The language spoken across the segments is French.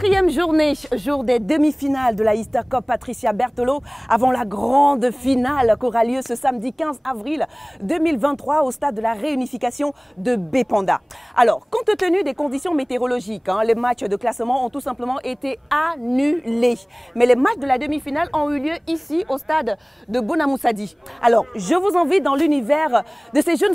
Quatrième journée, jour des demi-finales de la Easter Cup Patricia Bertolo, avant la grande finale qui aura lieu ce samedi 15 avril 2023 au stade de la réunification de Bépanda. Alors, compte tenu des conditions météorologiques, hein, les matchs de classement ont tout simplement été annulés. Mais les matchs de la demi-finale ont eu lieu ici au stade de Bonamoussadi. Alors, je vous invite dans l'univers de ces jeunes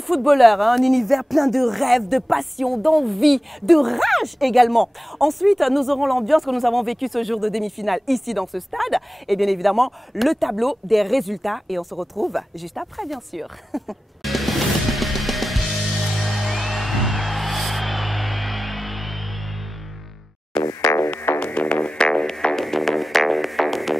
footballeurs, hein, un univers plein de rêves, de passion, d'envie, de rage également. Ensuite, nous aurons que nous avons vécue ce jour de demi-finale ici dans ce stade et bien évidemment le tableau des résultats et on se retrouve juste après bien sûr.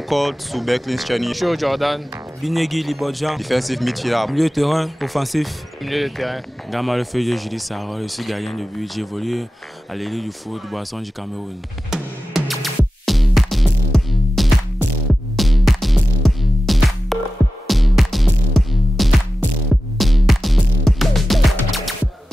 I'm called Subeklin Chani, Joe Jordan, Binegui Libodjan, defensive midfielder. milieu de terrain, offensif. milieu de terrain. Gama le feu, Julie Sarah, je suis gardien de but. J'ai évolué à l'élite du foot Boisson du Cameroun.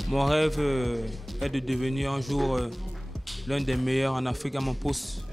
Mon rêve euh, est de devenir un jour euh, l'un des meilleurs en Afrique à mon poste.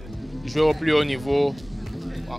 Jouer au plus haut niveau,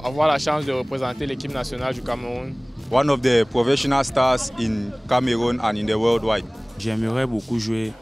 avoir la chance de représenter l'équipe nationale du Cameroun. One of the professional stars in Cameroon and in the worldwide. J'aimerais beaucoup jouer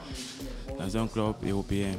dans un club européen.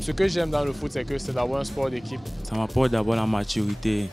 Ce que j'aime dans le foot, c'est que c'est d'avoir un sport d'équipe. Ça m'apporte d'abord la maturité.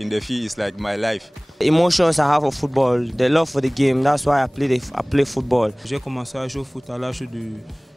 In the field, it's like my life. emotions I have for football, the love for the game. That's why I play the, I play football. J'ai commencé à jouer au foot à l'âge de,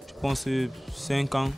je pense, 5 ans.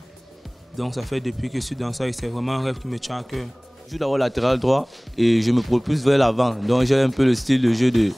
Donc ça fait depuis que je suis dans ça et c'est vraiment un rêve qui me tient à cœur. Je joue d'abord latéral droit et je me propulse vers l'avant. Donc j'ai un peu le style de jeu de,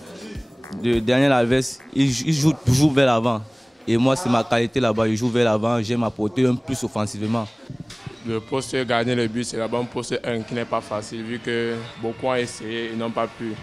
de Daniel Alves. Il, il joue toujours vers l'avant. Et moi, c'est ma qualité là-bas. Je joue vers l'avant. J'aime apporter un plus offensivement. Le poste gardien le but, c'est d'abord un poste 1 qui n'est pas facile vu que beaucoup ont essayé et n'ont pas pu.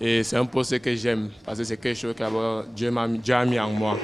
Et c'est un poste que j'aime parce que c'est quelque chose que Dieu a mis en moi.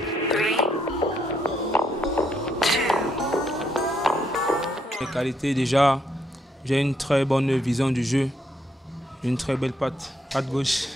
Les qualités, déjà, j'ai une très bonne vision du jeu. Une très belle patte, patte gauche,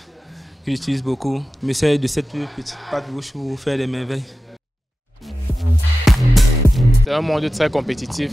que j'utilise beaucoup. Mais c'est de cette petite patte gauche pour faire des merveilles. C'est un monde très compétitif.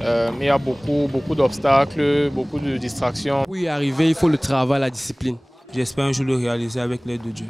Euh, mais il y a beaucoup, beaucoup d'obstacles, beaucoup de distractions. Pour y arriver, il faut le travail, la discipline. J'espère un jour le réaliser avec l'aide de Dieu.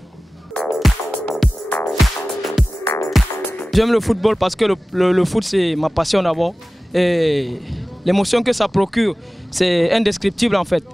J'aime le football parce que le, le- le foot, c'est ma passion d'abord. Et l'émotion que ça procure, c'est indescriptible en fait.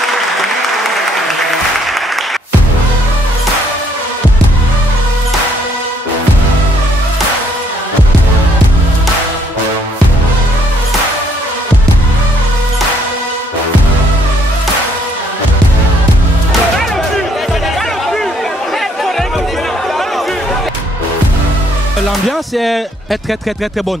L'ambiance est, très très très très bonne.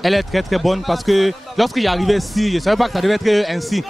Elle est très très bonne parce que lorsque j'arrivais ici, je ne savais pas que ça devait être ainsi.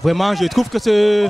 Vraiment, je trouve que ce-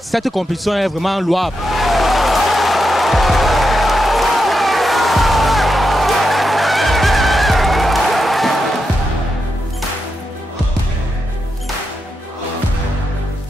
cette compétition est vraiment louable.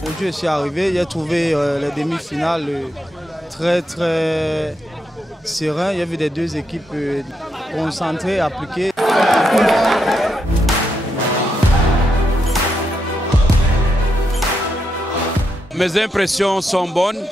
Aujourd'hui, je suis arrivé, j'ai trouvé euh, les demi-finales euh, très très serein. Il y avait des deux équipes euh, concentrées, appliquées. Mes impressions sont bonnes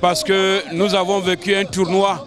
parce que nous avons vécu un tournoi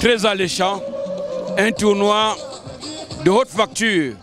très alléchant, un tournoi de haute facture.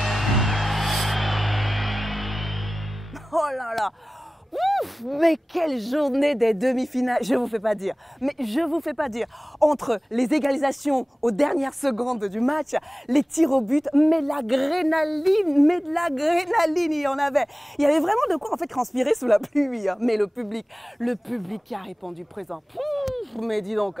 Journée des demi-finales, je vous fais pas dire, mais je vous fais pas dire, entre les égalisations aux dernières secondes du match, les tirs au but, mais la grénaline, mais de la grénaline, il y en avait. Il y avait vraiment de quoi en fait transpirer sous la pluie. hein. Mais le public, le public qui a répondu présent. Pouf, mais dis donc.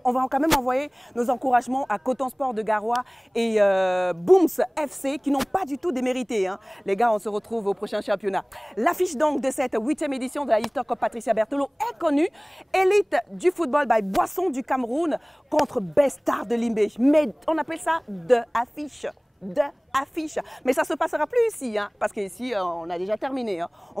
On va quand même envoyer nos encouragements à Coton Sport de Garoua et euh, Booms FC qui n'ont pas du tout démérité. hein. Les gars, on se retrouve au prochain championnat. L'affiche donc de cette huitième édition de la Easter Cup Patricia Berthelot est connue. Élite du football by Boisson du Cameroun contre Best Star de Limbé. Mais on appelle ça de affiche de affiche. Mais ça ne se passera plus ici, hein, parce qu'ici, euh, on a déjà terminé. hein. On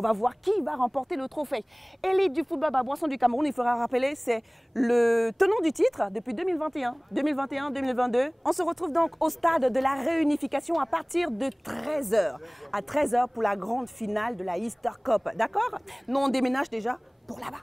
va voir qui va remporter le trophée. Élite du football à Boisson du Cameroun, il faudra rappeler, c'est le tenant du titre depuis 2021. 2021-2022. On se retrouve donc au stade de la réunification à partir de 13h. À 13h pour la grande finale de la Easter Cup. D'accord? Nous, on déménage déjà pour là-bas.